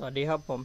สวัสดีครับผม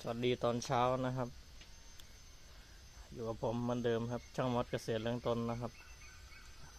สวัสดีตอนเช้านะครับ อยู่กับผมเหมือนเดิมครับ ช่างมดเกษตรเรื่องต้นนะครับ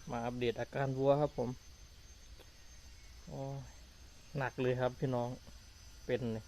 มาอัปเดตอาการวัวครับผมโอ้หนักเลยครับพี่น้องเป็นเลย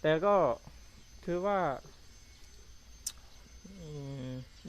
แต่ก็ถือว่า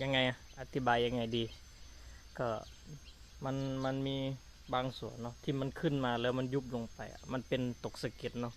ยังไงอธิบายยังไงดี ก็มันมันมี บางส่วนเนาะที่มันขึ้นมาแล้วมันยุบลงไปอะมันเป็นตกสะเก็ดเนาะ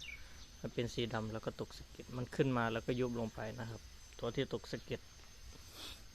มันเป็นสีดำแล้วก็ตกสะเก็ดมันขึ้นมาแล้วก็ยุบลงไปนะครับ ตัวที่ตกสะเก็ด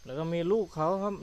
แล้วก็มีลูกเขาครับ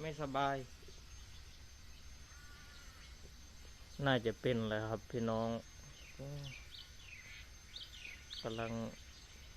ไม่สบาย น่าจะเป็นแหละครับพี่น้องกำลัง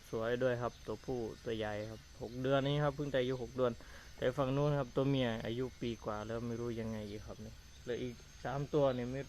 สวยด้วยครับ ตัวผู้ตัวใหญ่ครับหกเดือนนี้ครับเพิ่งแต่อายุหกเดือน แต่ฝั่งนู้นครับ ตัวเมียอายุปีกว่าแล้วไม่รู้ยังไงอีกครับเนี่ย ลืออีกสามตัวเนี่ยไม่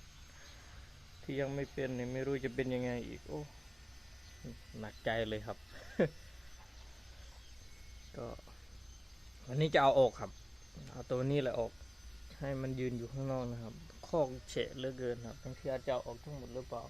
ที่ยังไม่เป็นเนี่ยไม่รู้จะเป็นยังไงอีกโอ้หนักใจเลยครับ ก็วันนี้จะเอาออกครับ เอาตัวนี้แหละออก ให้มันยืนอยู่ข้างนอกนะครับคอกเฉะเหลือเกินครับบางทีอาจจะเอาออกทั้งหมดหรือเปล่า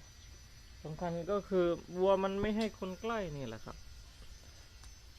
สำคัญก็คือวัวมันไม่ให้คนใกล้นี่แหละครับ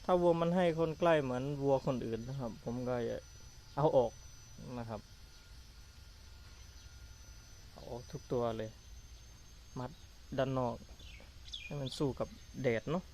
ถ้าวัวมันให้คนใกล้เหมือนวัวคนอื่นนะครับ ผมก็จะเอาออกนะครับ ทุกตัวเลย มัดด้านนอก ให้มันสู้กับแดดเนาะ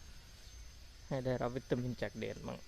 ให้ได้รับวิตามินจากแดดมั่ง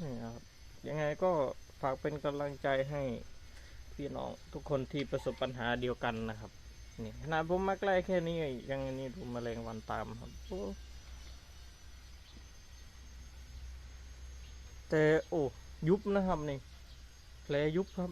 นี่ครับยังไงก็ฝากเป็นกำลังใจให้พี่น้องทุกคนที่ประสบปัญหาเดียวกันนะครับนี่ขนาดผมมาใกล้แค่นี้ยังนี่ดูแมลงวันตามครับแต่โอ้ยุบนะครับนี่แผลยุบครับ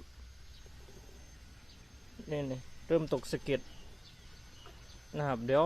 นี่นี่เริ่มตกสะเก็ดนะครับเดี๋ยว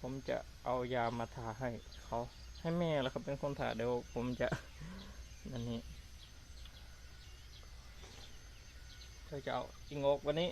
ผมจะเอายามาทาให้เขาให้แม่แล้วครับเป็นคนทาเดี๋ยวผมจะอันนี้เราจะเอาอิงอกวันนี้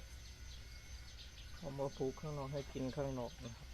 เอามาผูกข้างนอกให้กินข้างนอกนะครับ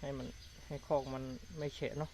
ให้มันให้คอกมันไม่เฉะเนาะ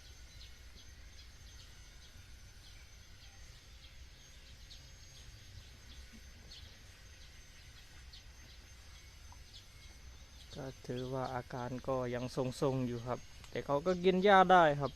ก็ถือว่าอาการก็ยังทรงๆอยู่ครับ แต่เขาก็กินหญ้าได้ครับ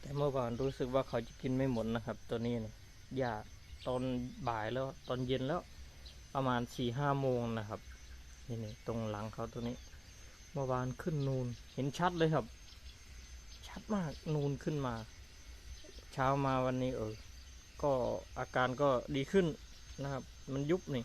แต่เมื่อวานรู้สึกว่าเขาจะกินไม่หมดนะครับ ตัวนี้เนี่ยหญ้าตอนบ่ายแล้วตอนเย็นแล้วประมาณสี่ห้าโมงนะครับนี่นี่ตรงหลังเขาตัวนี้เมื่อวานขึ้นนูนเห็นชัดเลยครับ ชัดมากนูนขึ้นมา เช้ามาวันนี้เออก็อาการก็ดีขึ้นนะครับ มันยุบนี่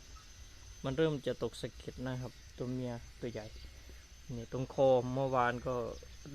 มันเริ่มจะตกสะเก็ดนะครับ ตัวเมียตัวใหญ่นี่ตรงคอเมื่อวานก็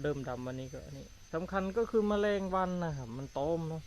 เริ่มดำวันนี้ก็อันนี่สำคัญก็คือมแมลงวันนะครับ มันต้มเนาะ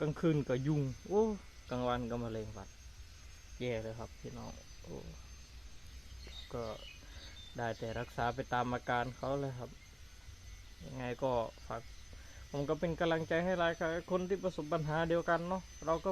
กลางคืนก็ยุงโอ้กลางวันก็มแมลงวันแย่เลยครับพี่น้องโอ้ก็ได้แต่รักษาไปตามอาการเขาเลยครับ ยังไงก็ฝากผมก็เป็นกำลังใจให้หลายคนที่ประสบปัญหาเดียวกันเนาะเราก็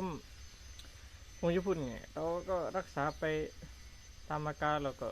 ผมจะพูดไงเราก็รักษาไปตามอาการเราก็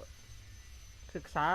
ศึกษา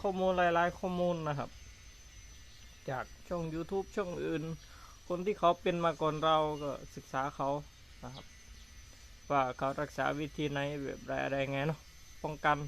ข้อมูลหลายๆข้อมูลนะครับ จากช่อง YouTube ช่องอื่น คนที่เขาเป็นมาก่อนเราก็ศึกษาเขานะครับ ว่าเขารักษาวิธีไหนแบบไรอะไรไงเนาะป้องกัน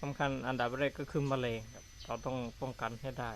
สำคัญอันดับแรกก็คือมะเร็งครับเราต้องป้องกันให้ได้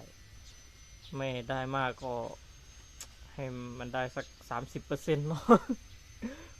ไม่ได้มากก็ให้มันได้สักสามสิบเปอร์เซ็นต์เนาะ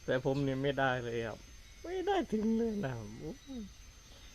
แต่ผมนี่ไม่ได้เลยครับ ไม่ได้ถึงเลยนะครับ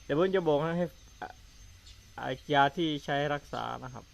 เดี๋ยวผมจะบอกให้อะอะยาที่ใช้รักษานะครับ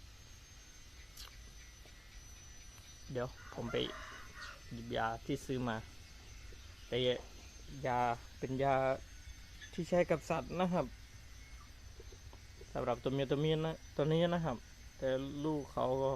เดี๋ยวผมไปหยิบยาที่ซื้อมา แต่ยาเป็นยาที่ใช้กับสัตว์นะครับสำหรับตัวเมียตัวเมียนะตัวนี้นะครับ แต่ลูกเขาก็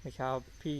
เมื่อเช้าพี่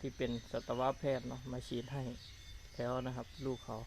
ที่เป็นสัตวแพทย์เนาะมาฉีดให้แล้วนะครับ ลูกเขา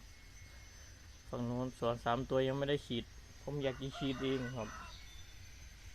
ฝั่งโน้นส่วนสามตัวยังไม่ได้ฉีด ผมอยากจะฉีดเองครับ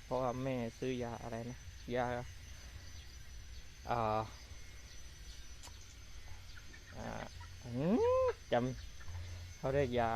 เพราะว่าแม่ซื้อยาอะไรนะยาอ่าอืมจำเขาเรียกยา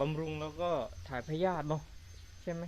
บำรุงแล้วก็ถ่ายพยาธิเนาะใช่ไหม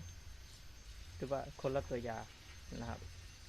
หรือว่าคนละตัวยานะครับ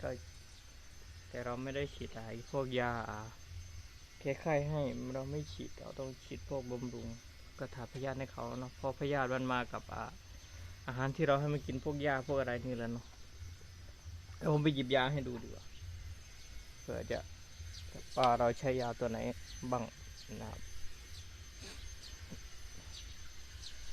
ก็ แต่เราไม่ได้ฉีดอะไรพวกยาแค่ไข้ให้เราไม่ฉีดเราต้องฉีดพวกบำรุงก็ถ่าพยาธิให้เขาเนาะเพอพยาธิมันมากับอาอาหารที่เราให้มันกินพวกยาพวกอะไรนี่แหละเนาะเดี๋ยวผมไปหยิบยาให้ดูดีกว่าเผื่อจะว่าเราใช้ยาตัวไหนบ้างนะครับ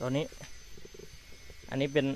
ตัวนี้ อันนี้เป็น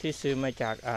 ที่ซื้อมาจากอ่า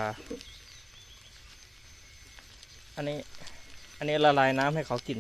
อันนี้ อันนี้ละลายน้ำให้เขากิน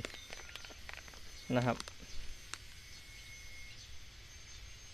นะครับ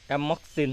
แอมม็อกซิน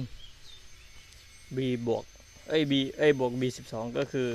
B บวกเอ้ย B เอ้ยบวก B สิบสองก็คือ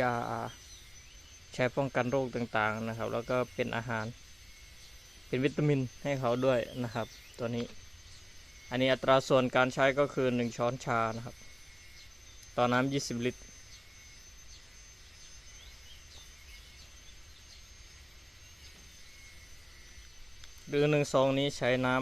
ยาใช้ป้องกันโรคต่างๆนะครับ แล้วก็เป็นอาหาร เป็นวิตามินให้เขาด้วยนะครับ ตัวนี้ อันนี้อัตราส่วนการใช้ก็คือ 1 ช้อนชานะครับ ต่อน้ำ20 ลิตร หรือหนึ่งซองนี้ใช้น้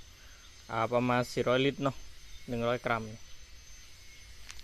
ำอาประมาณ 400 ลิตรเนาะ100 กรัม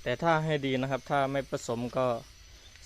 แต่ถ้าให้ดีนะครับ ถ้าไม่ผสมก็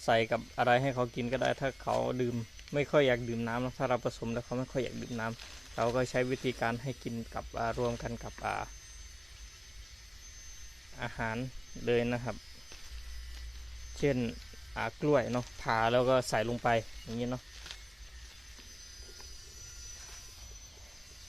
ใส่กับอะไรให้เขากินก็ได้ถ้าเขาดื่ม ไม่ค่อยอยากดื่มน้ำนะถ้าเราผสมแล้วเขาไม่ค่อยอยากดื่มน้ำเราก็ใช้วิธีการให้กินกับรวมกันกับอาหารเลยนะครับ เช่นกล้วยเนาะผ่าแล้วก็ใส่ลงไปอย่างนี้เนาะ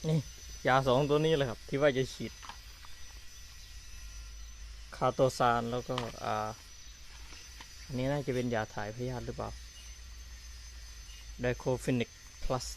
นี่ยาสองตัวนี้เลยครับ ที่ว่าจะฉีดคาโตซานแล้วก็อ่าอันนี้น่าจะเป็นยาถ่ายพยาธิหรือเปล่า ไดโคฟินิกพลัส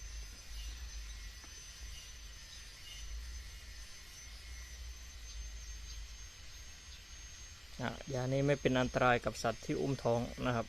ยานี้ไม่เป็นอันตรายกับสัตว์ที่อุ้มท้องนะครับ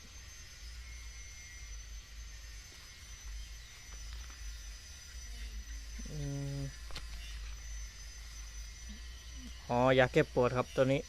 อ๋อ ยาแก้ปวดครับตัวนี้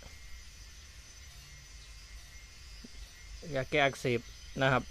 ยาแก้อักเสบนะครับ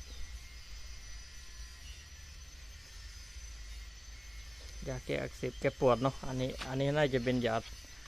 ยาแก้อักเสบแก้ปวดเนาะ อันนี้ อันนี้น่าจะเป็นยา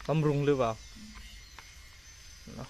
บำรุงหรือเปล่าเนาะ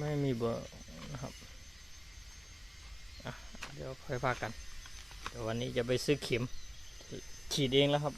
ไม่มีเบอร์นะครับอะเดี๋ยวค่อยพากัน เดี๋ยววันนี้จะไปซื้อเข็ม ฉีดเองแล้วครับ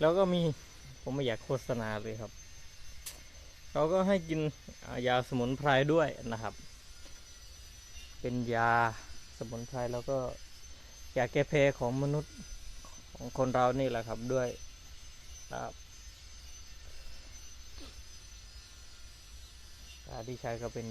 แล้วก็มีผมไม่อยากโฆษณาเลยครับ เราก็ให้กินยาสมุนไพรด้วยนะครับ เป็นยาสมุนไพรแล้วก็ยาแก้แพ้ของมนุษย์ของคนเรานี่แหละครับด้วยนะครับยาที่ใช้ก็เป็น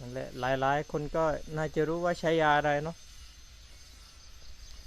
นั่นแหละหลายๆ คนก็น่าจะรู้ว่าใช้ยาอะไรเนาะ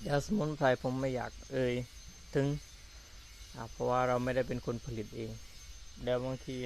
ยาสมุนไพรผมไม่อยากเอ่ยถึงเพราะว่าเราไม่ได้เป็นคนผลิตเองแล้วบางที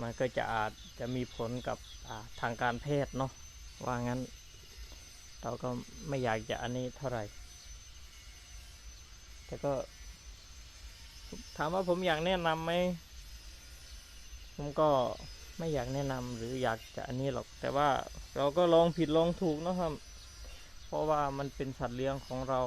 มันก็จะอาจจะมีผลกับทางการแพทย์เนาะ ว่างั้น เราก็ไม่อยากจะอันนี้เท่าไหร่ แต่ก็ ถามว่าผมอยากแนะนำไหมผมก็ไม่อยากแนะนำหรืออยากจะอันนี้หรอก แต่ว่าเราก็ลองผิดลองถูกนะครับ เพราะว่ามันเป็นสัตว์เลี้ยงของเรา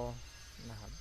นะครับ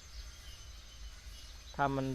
ถ้ามัน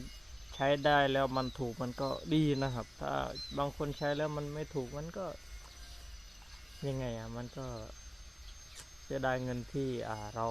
ใช้ได้แล้วมันถูกมันก็ดีนะครับ ถ้าบางคนใช้แล้วมันไม่ถูกมันก็ ยังไงอะมันก็จะได้เงินที่อ่าเรา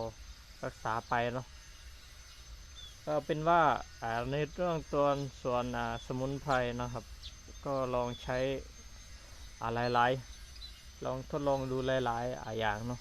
รักษาไปเนาะก็เป็นว่าอ่าในเรื่องตัวส่วนอ่าสมุนไพรนะครับ ก็ลองใช้อะไรหลายๆลองทดลองดูหลายๆอ่าอย่างเนาะ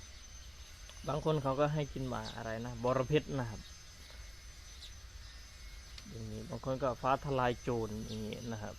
บางคนเขาก็ให้กินมาอะไรนะบอระเพ็ดนะครับอย่างนี้บางคนก็ฟ้าทลายโจรอย่างนี้นะครับ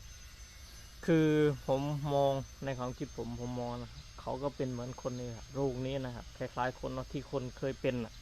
คือผมมองในความคิดผมผมมองนะเขาก็เป็นเหมือนคนนี่ครับโรคนี้นะครับคล้ายๆคนเนาะที่คนเคยเป็นน่ะ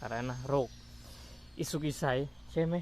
อะไรนะโรคอิสุกิไสใช่ไหม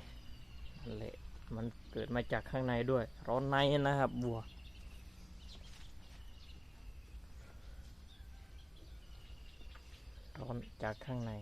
นั่นแหละมันเกิดมาจากข้างในด้วย ร้อนในนะครับบัวร้อนจากข้างใน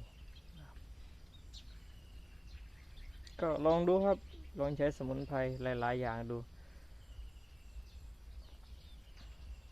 ก็ลองดูครับ ลองใช้สมุนไพรหลาย ๆ อย่างดู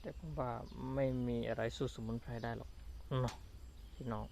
แต่ผมว่าไม่มีอะไรสู้สมุนไพรได้หรอกเนาะพี่น้อง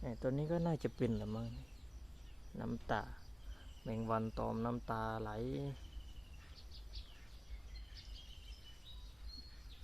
ไอ้ตัวนี้ก็น่าจะเป็นละมั้งน้ำตาแมงวันตอมน้ำตาไหล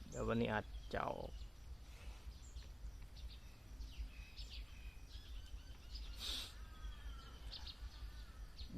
เดี๋ยววันนี้อาจจะเอา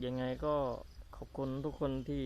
ยังไงก็ ขอบคุณทุกคนที่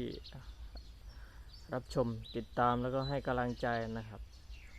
รับชมติดตามแล้วก็ให้กำลังใจนะครับ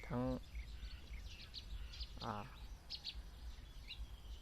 ทั้ง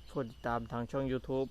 ผู้ติดตามทางช่อง YouTube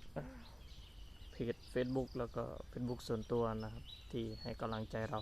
เพจ Facebook แล้วก็ Facebook ส่วนตัวนะครับ ที่ให้กำลังใจเรา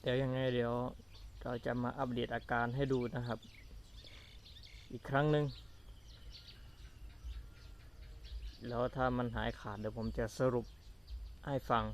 เดี๋ยวยังไงเดี๋ยวเราจะมาอัปเดตอาการให้ดูนะครับ อีกครั้งหนึ่ง แล้วถ้ามันหายขาดเดี๋ยวผมจะสรุปให้ฟัง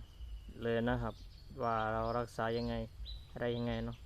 เลยนะครับ ว่าเรารักษายังไงอะไรยังไงเนาะ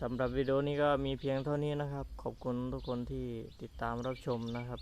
สำหรับวิดีโอนี้ก็มีเพียงเท่านี้นะครับ ขอบคุณทุกคนที่ติดตามรับชมนะครับ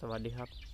สวัสดีครับ